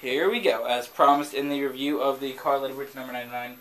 Here we go. As promised in the review of the Carl Edwards number 99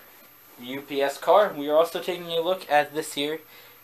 UPS car, we are also taking a look at this year,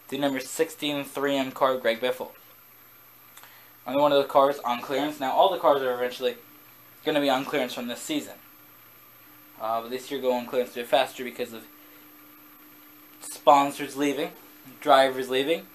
the number 16 3M car, Greg Biffle. Only one of the cars on clearance. Now, all the cars are eventually going to be on clearance from this season. Uh, but this year, go on clearance a bit faster because of sponsors leaving, drivers leaving,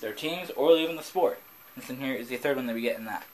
their teams, or leaving the sport. This in here is the third one that we get in that.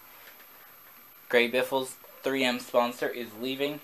Greg Biffle's 3M sponsor is leaving,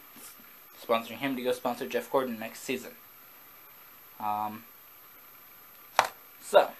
sponsoring him to go sponsor Jeff Gordon next season. Um, so,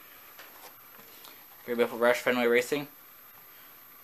Greg Biffle Roush Fenway Racing.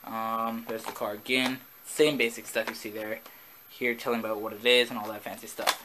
Um, there's the car again. Same basic stuff you see there. Here telling about what it is and all that fancy stuff.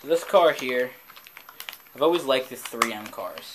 So this car here, I've always liked the 3M cars.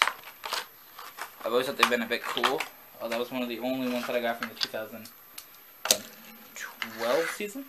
I've always thought they've been a bit cool. Oh, that was one of the only ones that I got from the 2012 season.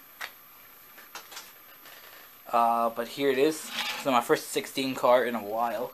Uh, but here it is. So my first 16 car in a while.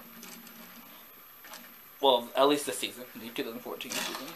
Well, at least this season, the 2014 season.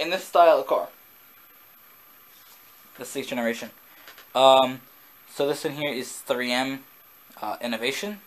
In this style of car. The 6th generation. Um, so this one here is 3M uh, Innovation.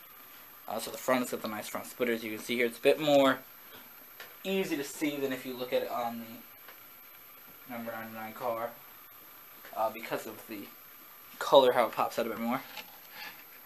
Uh, so the front has got the nice front splitters. You can see here it's a bit more easy to see than if you look at it on the number 99 car uh, because of the color, how it pops out a bit more.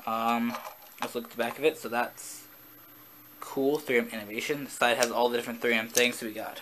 Um, let's look at the back of it. So that's cool, 3M Innovation. The side has all the different 3M things. So we got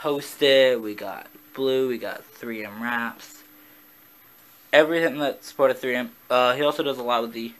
Post-it, we got blue, we got 3M wraps. Everything that's of 3M. Uh, he also does a lot with the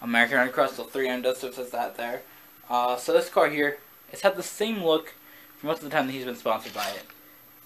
American Red Cross, so 3M does stuff as that there. Uh, so this car here it's had the same look for most of the time that he's been sponsored by it.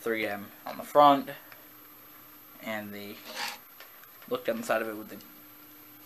3M on the front, and the look down the side of it with the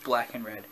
black and red.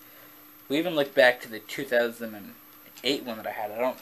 We even looked back to the 2008 one that I had. I don't.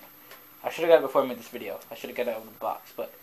I should have got it before I made this video. I should have got it out of the box, but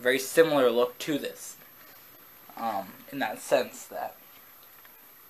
very similar look to this. Um, in that sense that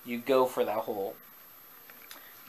you go for that whole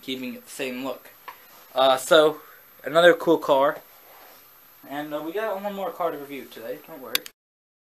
keeping it the same look. Uh, so, another cool car. And uh, we got one more car to review today, don't worry.